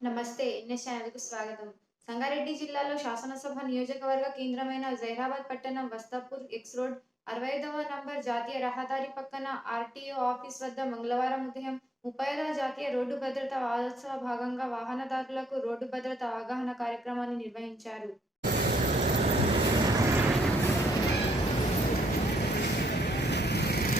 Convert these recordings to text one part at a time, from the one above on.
నమస్తే ఎన్ఎస్ ఛానల్కు స్వాగతం. సంగారెడ్డి జిల్లాలో శాసనసభ నియోజకవర్గ కేంద్రమైన జైరాబాద్ పట్టణం వస్తాపూర్ ఎక్స్ రోడ్ అరవై ఐదవ నంబర్ జాతీయ రహదారి పక్కన ఆర్టీఓ ఆఫీస్ వద్ద మంగళవారం ఉదయం ముప్పై ఐదవ జాతీయ రోడ్డు భద్రత వారోత్సవ భాగంగా వాహనదారులకు రోడ్డు భద్రత అవగాహన కార్యక్రమాన్ని నిర్వహించారు.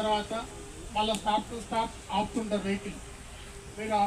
తర్వాత మళ్ళీ స్టాప్ టు స్టాప్ ఆపుతుంటారు వెహికల్ మీరు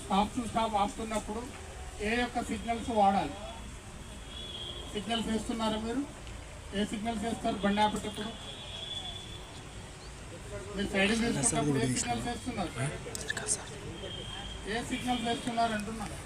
స్టాప్ టు స్టాప్ ఆపుతున్నప్పుడు ఏ యొక్క సిగ్నల్స్ వాడాలి? సిగ్నల్స్ వేస్తున్నారా మీరు? ఏ సిగ్నల్స్ వేస్తారు? బండి ఆపేటప్పుడు? మీరు సైడింగ్ తీసుకున్నప్పుడు ఏ సిగ్నల్స్ వేస్తున్నారు? ఏ సిగ్నల్స్ వేస్తున్నారు అంటున్నారు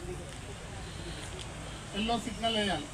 ఎల్లో సిగ్నల్ వేయాలి.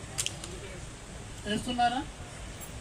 వేస్తున్నారా?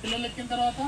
పిల్లలు ఎక్కిన తర్వాత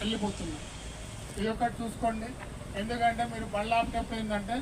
వెళ్ళిపోతున్నారు. ఇది ఒకటి చూసుకోండి. ఎందుకంటే మీరు బండ్లు ఆపేటప్పుడు ఏంటంటే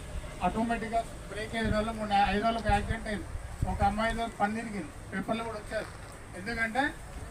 ఆటోమేటిక్గా బ్రేక్ ఐదు రోజులు మూడు ఐదు రోజులకు యాక్సిడెంట్ అయింది. ఒక అమ్మాయి పని తిరిగింది. పేపర్లు కూడా వచ్చారు ఎందుకంటే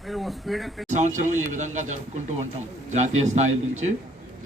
మీరు స్పీడ్ సంవత్సరం ఈ విధంగా జరుపుకుంటూ ఉంటాం. జాతీయ స్థాయి నుంచి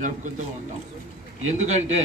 జరుపుకుంటూ ఉంటాం. ఎందుకంటే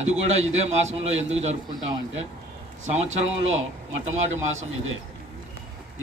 అది కూడా ఇదే మాసంలో ఎందుకు జరుపుకుంటామంటే సంవత్సరంలో మొట్టమొదటి మాసం ఇదే.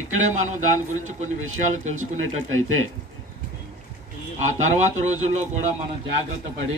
ఇక్కడే మనం దాని గురించి కొన్ని విషయాలు తెలుసుకునేటట్టయితే ఆ తర్వాత రోజుల్లో కూడా మనం జాగ్రత్త పడి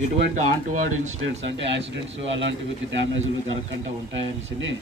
ఎటువంటి ఆంటువార్డ్ ఇన్సిడెంట్స్ అంటే యాక్సిడెంట్స్ అలాంటివి డ్యామేజ్లు జరగకుండా ఉంటాయని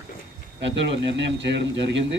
పెద్దలు నిర్ణయం చేయడం జరిగింది.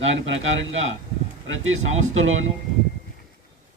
దాని ప్రకారంగా ప్రతి సంస్థలోనూ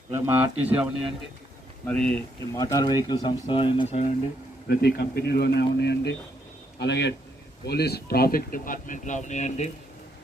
మా ఆర్టీసీ అవనివ్వండి మరి ఈ మోటార్ వెహికల్ సంస్థ అయినా సరే అండి ప్రతి కంపెనీలోనే అవనివ్వండి అలాగే పోలీస్ ట్రాఫిక్ డిపార్ట్మెంట్లో అవనివ్వండి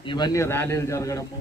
ఇవన్నీ ర్యాలీలు జరగడము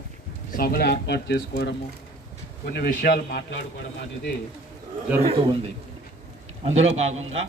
సభలు ఏర్పాటు చేసుకోవడము కొన్ని విషయాలు మాట్లాడుకోవడం అనేది జరుగుతూ ఉంది. అందులో భాగంగా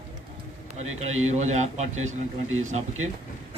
మరి ఇక్కడ ఈరోజు ఏర్పాటు చేసినటువంటి ఈ సభకి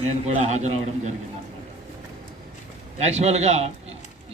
నేను కూడా హాజరవడం జరిగింది అన్నమాట. యాక్చువల్గా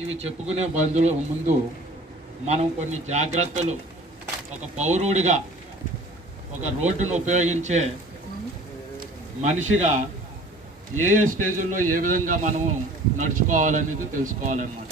ఇవి చెప్పుకునే బంధువుల ముందు మనం కొన్ని జాగ్రత్తలు ఒక పౌరుడిగా ఒక రోడ్డును ఉపయోగించే మనిషిగా ఏ ఏ స్టేజుల్లో ఏ విధంగా మనము నడుచుకోవాలనేది తెలుసుకోవాలన్నమాట.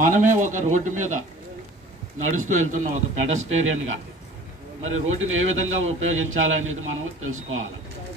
మనమే ఒక రోడ్డు మీద నడుస్తూ వెళ్తున్న ఒక పెడస్టేరియన్గా. మరి రోడ్డుని ఏ విధంగా ఉపయోగించాలనేది మనం తెలుసుకోవాలి.